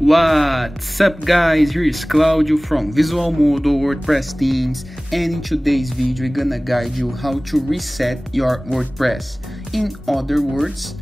What's up guys, here is Claudio from Visualmodo WordPress Themes and in today's video we're gonna guide you how to reset your WordPress. In other words,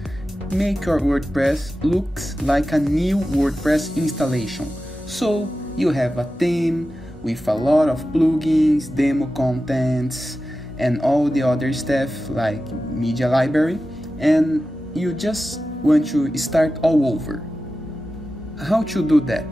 make your WordPress looks like a new WordPress installation. So you have a theme with a lot of plugins, demo contents and all the other stuff like media library and you just want to start all over how to do that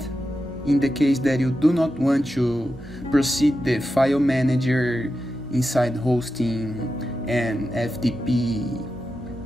in the case that you do not want to proceed the file manager inside hosting and FTP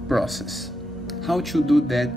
process. How to do that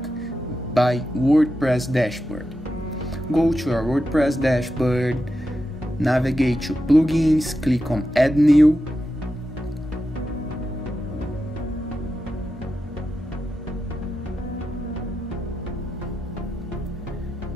by WordPress dashboard. Go to your WordPress dashboard, navigate to plugins, click on add new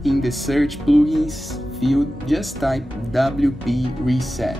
in the search plugins field, just type WP Reset.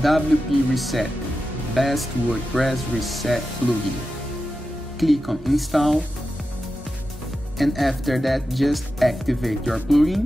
WP Reset, Best WordPress Reset plugin. Click on Install, and after that, just activate your plugin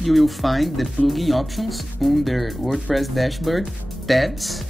you will find the plugin options under WordPress dashboard tabs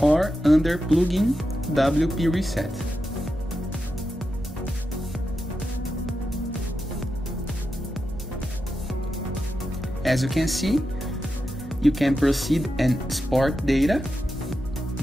or under plugin WP Reset. As you can see, you can proceed and export data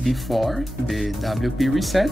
before the WP Reset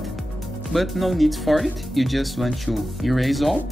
but no need for it. You just want to erase all.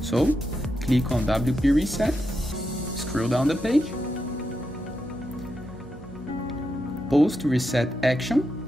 So click on WP Reset, scroll down the page, post reset action.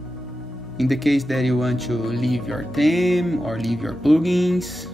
In the case that you want to leave your theme or leave your plugins.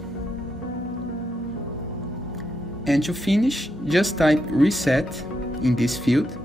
And to finish, just type reset in this field.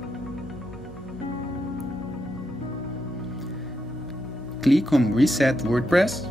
Click on reset WordPress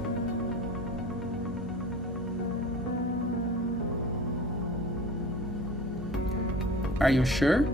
Are you sure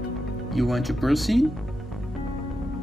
you want to proceed?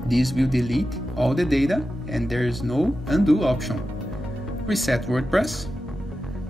This will delete all the data and there is no undo option. Reset WordPress.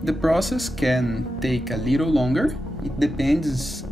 The process can take a little longer. It depends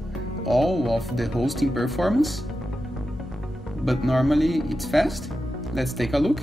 all of the hosting performance, but normally it's fast. Let's take a look.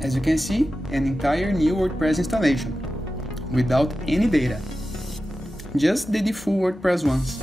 As you can see, an entire new WordPress installation without any data just the default WordPress ones.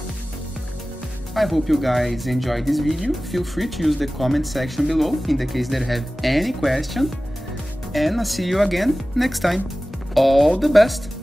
I hope you guys enjoyed this video. Feel free to use the comment section below in the case that you have any question. And I'll see you again next time. All the best!